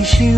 ในชี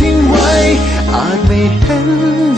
ทิ้งไว้ อาจไม่เห็น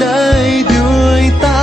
ได้ด้วยตา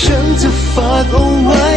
ฉันจะฝากเอาไว้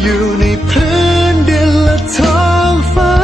อยู่ในพื้นดินและท้องฟ้า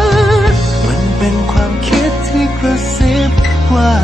มันเป็นความคิดที่กระซิบว่า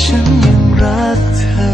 ฉันยังรักเธอ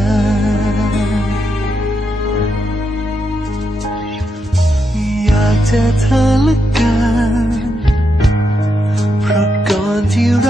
อยากเจอเธอเหละกันเพราะก่อนที่เรา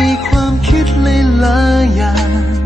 มีความคิดลหลายอย่าง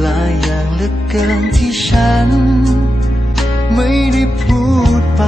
หลายอย่างเหลือเกินที่ฉัน ไม่ได้พูดไป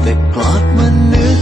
แต่กลับมานึก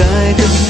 นไ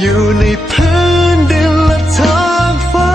อยู่ในพื้นดินและท้องฟ้า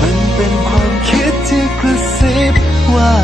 มันเป็นความคิดที่กระซิบว่า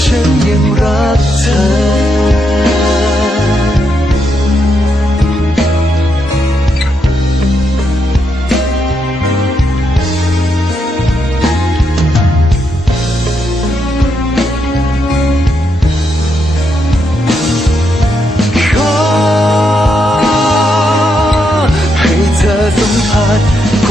ฉันยังรักเธอ